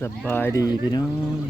สบายดีพี่น้อง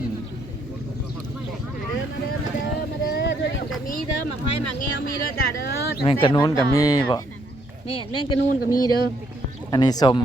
แมงกะนูนก็มีบ่นี่แมงกะนูนก็มีเด้ออันนี้สม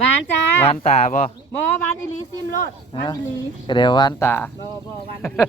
หวานจ้าหวานตาบ่บ่หวานอีหลีซิมโลดหวานอีหลีก็เดี๋ยวหวานตาบ่บ่หวานอีหลี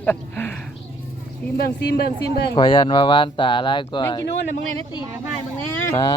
ซิมเบิ่งซิมเบิ่งซิมเบิ่งขอยันว่าหวานตาหลายกว่าแมงกะนูนน่ะมึงแน่นะติมาไผ่มึงแน่ปา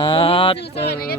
ดซื้อเอซ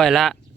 อยอใ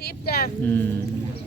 น FC บ่จักได้นะบ่อืม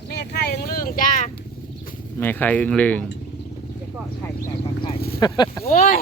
ราคายังร้อยละร้อยละ70จ้าอืมแม่ไข่ยังลึงจ้าแม่ไข่อึ้งลึงโอ้ย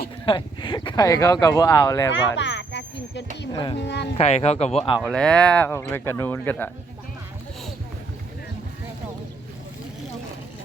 ไข่เขาก็บ่เอาแล้วบัด5บาทจะกินจนอิ่มเอบ่อเฮือนไข่เขาก็บ่เอาแล้วแมงกะนูนก็ได้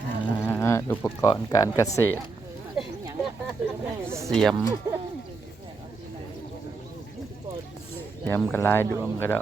อ่าอุปกรณ์การเกษตร เสียม เสียมกระลายดวงก็ได้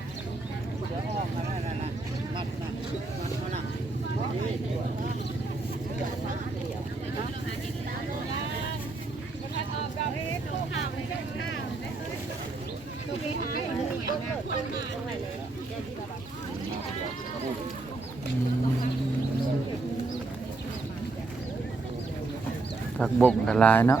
ผักบุ้งกระลายเนาะ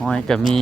หอยก็มี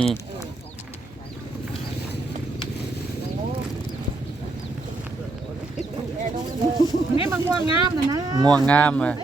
นี่มันม่วงงามนะนะม่วงงามเลย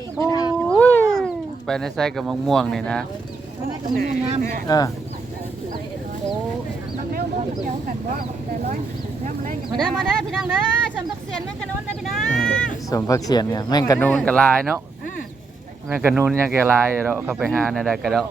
ไปในไซกับมะม่วงนี่นะมันน่าจะม่วงงามเออมาเด้อมาเด้อพี่น้องเด้อชมพักเสียนแม่ขนุนเด้อพี่น้องสมพักเสียนเนี่ยแม่งกระนูนกระลายเนาะอืม แม่งกระนูนยังกระลายเราเข้าไปหาในใดกระเดาะ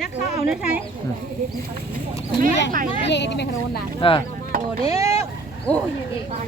จักเขาเอาในไทยอืมแม่ไปเย่ที่แม่ขนุนน่ะเออโอ้เด้อโอ้ย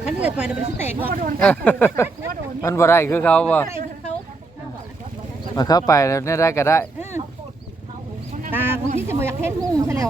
ขันเดือดไปเดี๋ยวมันสิแตกว่าโดนเออมันบ่ได้คือเขาบ่ใส่เขามาเข้าไปแล้วในได้ก็ได้อืมตาของพี่จะบ่อยากเห็นหุ่งซะแล้ว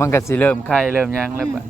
มันก็สิเริ่มไข่เริ่มหยังแล้วปะ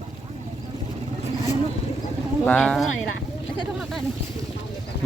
มา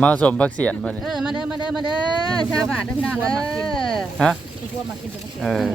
มาเท่าไหร่ล่ะไม่ใช่ทุ่งละกันมาสมพักเสียนมาเนี่เออ มาเด้อ มาเด้อ มาเด้อ ชาวบ้านเด้อพี่น้องเด้อฮะอีกว่ามากินจะมากินเออ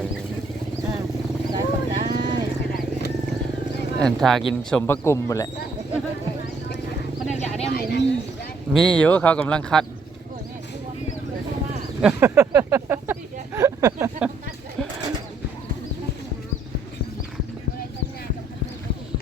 อ่าได้คนได้ไปได้เอ็นทากินสมพักกุมหมดแหละคนอยากได้ไหนนี่มีอยู่เขากำลังคัด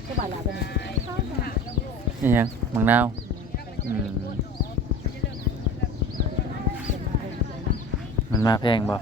ก็บ้านละเป็นนี่ยังมังนาวอืม มาแพงบ่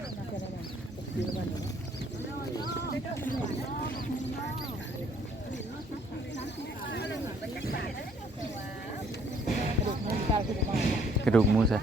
กระดูกมูใส่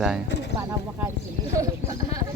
ได้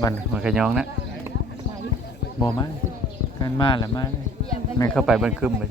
บันมันขยองนะบ่มากันมาแล้วมาเลยแม่เข้าไปบันคึมไป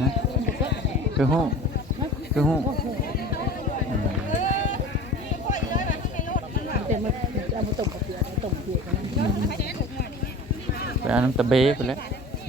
ฮะคือหู้คือหู้ เป็นมันเอามาต้มกับเกลือต้มเกลือกันอืมไปเอาน้ำตะเบไปแล้ว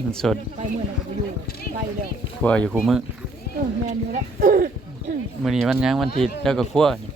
มันสดไปเมื่อนั้นก็อยู่ไปแล้วคั่วอยู่คู่มือเออแม่นอยู่แล้วมื้อนี้วันหยังวันอาทิตย์แล้วก็คั่วนี่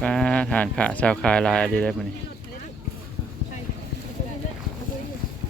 ปลาทานขาชาวคายลายอะไรได้มื้อนี้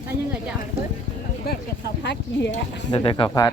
นั่นยังไงจะเอาเพิ่นแบบกับข้าวผัดเหี้ยได้แต่ข้าวผัด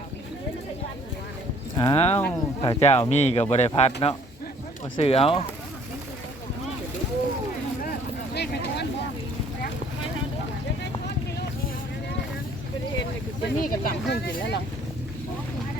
อ้าวข้าวเจ้ามีก็บ่ได้พัดเนาะ บ่ซื้อเอานี่ก็ตำหุ่งกินแล้วเหรอ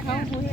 เขาหุ่ง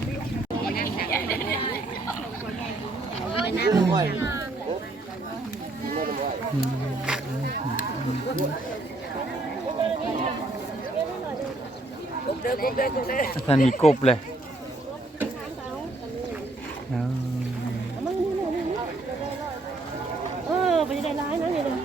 ท่านมีกบเลยเอา เออไปได้ ร้ายนะนี่เลย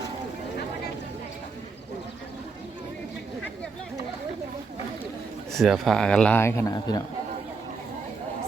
เสือผ้ากันลายขนาดพี่น้อง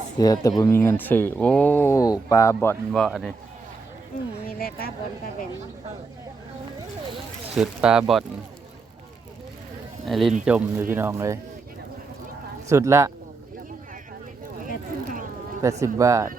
เสือแต่บ่มีเงินซื้อโอ้ปลาบ่อนบ่อันนี้อืมนี่แหละป้าบนป้าเป็นสุดปลาบอดไอลินจมอยู่พี่น้องเลย สุดละแปดสิบบาท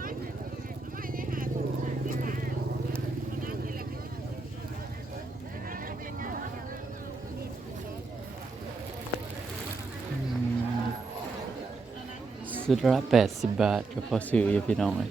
สุดละแปดสิบบาทก็พอซื้ออยู่พี่น้องเลย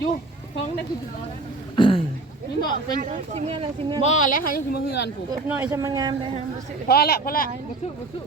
อยู่ท้องได้คือนี่เนาะเป็นชิมอะไรชิมบ่แล้วค่ะยังคือมาเฮือนผู้กดหน่อยจะมางามเลยฮะบ่ซื้อพอแล้วพอแล้วบ่คือบ่คือ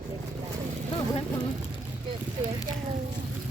คือบ่ทั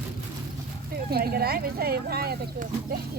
นคือไปก็ได้ไม่ใช่ผ้าแต่เกิด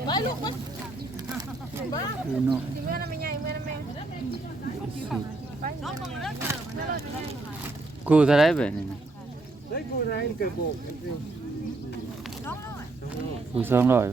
ไปลูกมันดูเนาะเมื่อนั้นไม่ใหญ่เมื่อนั้นแม่กูเท่าไรแบบนี้นะ đấy cô này cởi bộ em kêu กูสองร้อย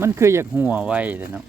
มันคืออยากหัวไว้แต่เนาะ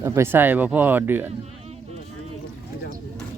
เอาไปใส่บ่พอเดือน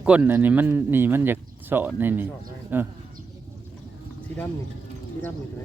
ก้นอันนี้มันนี่มันอยากสอนนี่นี่เออ พี่ดำหนึ่งไร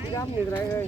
พี่ดำหนึ่งไรเฮ้ย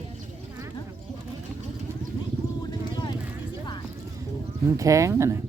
มันแข็งอะนะ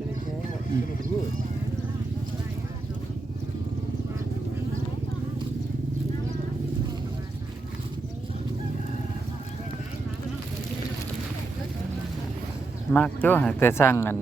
มากจ้ะแต่สร้างเงิน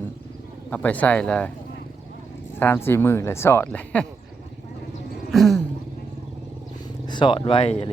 เอาไปใส่เลยสามสี่มือเลยสอดเลย ส อดไว้อะไร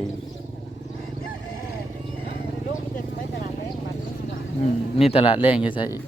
อืมมีตลาดแรงอยู่ใช่อีก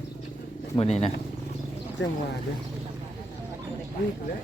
มือนี้นะ xem hòa chứ đi đấy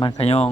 มันขยอง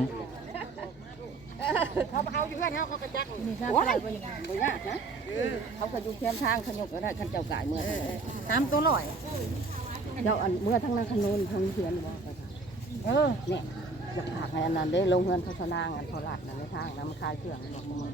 เขาเอาอยู่เฮือนเฮาเขาก็จักโอ้ยบ่ยากนะเขาก็อยู่แคมทางขยกก็ได้ขันเจ้าก่ายเมื่อตามตัวลอย เจ้าอันเมื่อทั้งนั้นขนุนทั้งเฮือนบ่เออเนี่ย อยากผักให้อันนั้นได้ลงเฮือนพัฒนางอันทอลัดนั่นในทางนั้นมันคลายเครื่องบอกมึง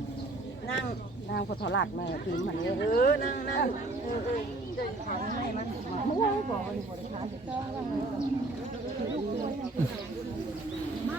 นั่งนั่งพอทอลัดแม่พิมพ์มันเออนั่งนั่งเออเออจะขอให้มันโอ้ยบอกว่าบริการจะต้องมามา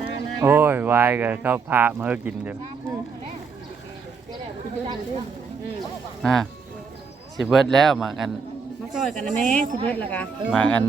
มามาโอ้ยวายกับข้าวพามาให้กินเดี๋ยวมาสิเบิดแล้วหมากอัน มาซอยกันนะแม่สิเบิดละกะหมากอัน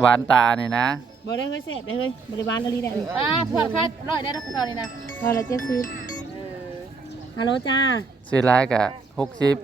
หวานตาเนี่ยนะบ่ได้เฮ้ยแซ่บได้เฮ้ยบริวารอะไรได้ป้าเพื่อนคัดร้อยได้แล้วเขานี่นะพอแล้วเจ๊ซื้อฮัลโหลจ้าซื้อร้ายกับหกสิบ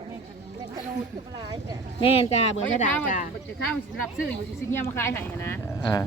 แม่นจ้าเบอร์กระดาษจ้าจะข้าวรับซื้ออยู่สิเนี่ยมาขายให้นะเออ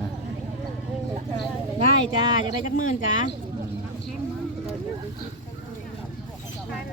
ได้จ้าจะได้จักหมื่นจ้าอืม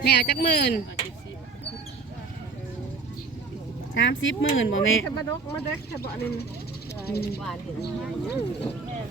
แม่เอาจักหมื่น สามสิบหมื่นบ่แม่มาดกมาเด็กแค่บ่นี่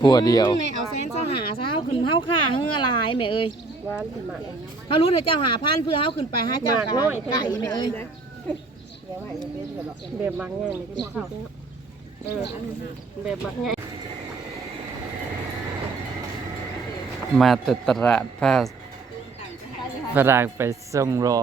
ผัวเดียวแม่เอาแสนเจ้าหาเจ้าขึ้นเฮาค่าเฮือหลายแม่เอ้ยหวานสิมาเฮารู้เถอะเจ้าหาพันเพื่อเฮาขึ้นไปหาเจ้าไก่แม่เอ้ยแบบมักง่ายนี่กินข้าวเออแบบมักง่ายมาแตตลาดผ้าฝรั่งไปส่งรอ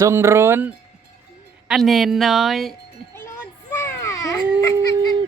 ส่งรุน อันเนนน้อย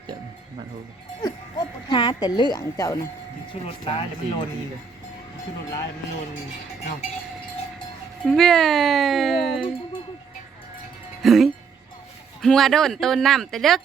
จะมาดูหาแต่เรื่องเจ้านะชุดรถร้ายมันลนชุดรถร้ายมันลนเนาะเบ้เฮ้ยหัวโดนต้นน้ำแต่เด็ก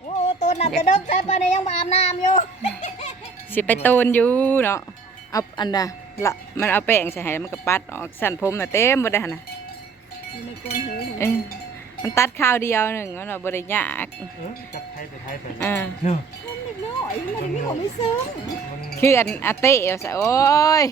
โอ้ตัวน่ะจะดกใส่ไปในยังบ่อาบน้ำอยู่สิไปโตนอยู่เนาะเอาอันน่ะละมันเอาแป้งใส่ให้มันก็ปัดออกสั่นผมน่ะเต็มบ่ได้หั่นน่ะเอ้ย มันตัดข้าวเดียวหนึ่งมันว่าบ่ได้ยากเออจับไทยไปไทยไปอ่าเนาะคืออันอาเต้เอาซะโอ้ย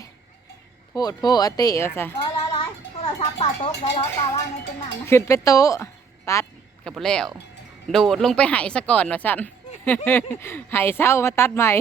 โพดโพดอาเต้เอาซะร้อยร้อยร้อยโทรศัพท์ป่าโต๊ะร้อยร้อยป่าว่างในตรงนั้นขึ้นไปโต๊ะตัดกับบ่แล้วโดดลงไปไหายซะก่อนว่าซั่นไหายเศร้ามาตัดใหม่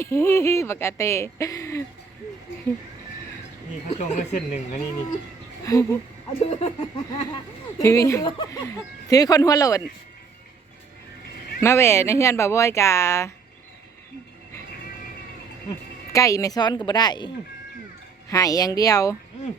บักอาเต้นี่เขาจงไว้เส้นหนึ่งอันนี้นี่ ถือ ถือคนหัวโหล่นมาแหวในเฮือนบ่าวบอยกาไก่ไม่ซ้อนก็บ่ได้หายอย่างเดียวอืม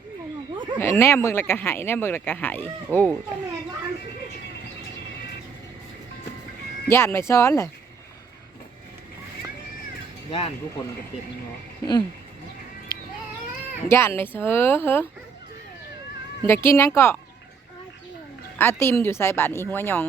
แนมเบิ่งแล้วก็ไหายแนมเบิ่งแล้วก็ไหายโอ้ญาติไม่ซ้อนเลยย่านทุกคนก็เป็นเนาะอืมญาติไม่เซ้อเฮ้อ อยากกินหยังเกาะอาติมอยู่ใส่บาทอีหัวหยอง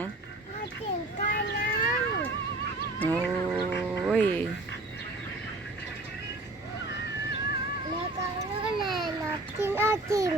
โอ้ยแล้วก็นู่นน่ะเรากินอากิน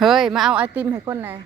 เฮ้ย มาเอาไอติมให้คนหน่อย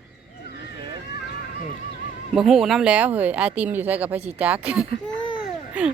บ่หูน้ำแล้วเฮ้ยไอติมอยู่ใส่กับไผสิจักคือ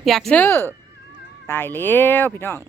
อยากซื้อ ตายแล้วพี่น้อง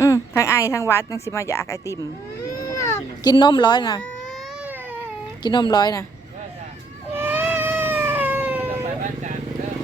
อืม ทั้งไอทั้งวัดทั้งสิมาอยากไอติม กินนมร้อยนะกินนมร้อยนะ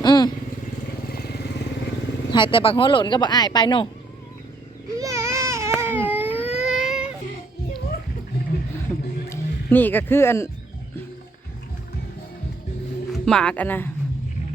อืมให้แต่บักหัวโหล่นก็บักอายไปโนนี่ก็คืออันหมากอันนะ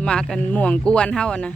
หมากอันม่วงกวนเฮาอันนะ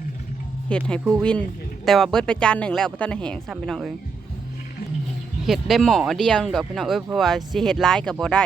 เห็ดให้ผู้วิน แต่ว่าเบิดไปจานหนึ่งแล้วบ่ทันได้แหงซ้ำพี่น้องเอ้ย เห็ดได้หมอเดียวนึงดอกพี่น้องเอ้ยเพราะว่าสิเห็ดร้ายกับบ่ได้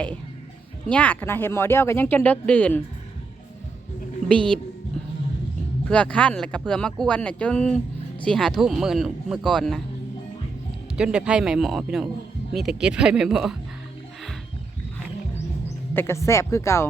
ยากขนาดเห็ดหมอเดียวก็ยังจนเด็กดื่น บีบ เพื่อขั้นแล้วก็เพื่อมากวนน่ะจนสี่หาทุ่มมื่นมือก่อนนะจนได้ไพ่ใหม่หมอพี่น้องมีแต่เก็ดไพ่ใหม่หมอแต่ก็แซบคือเก่า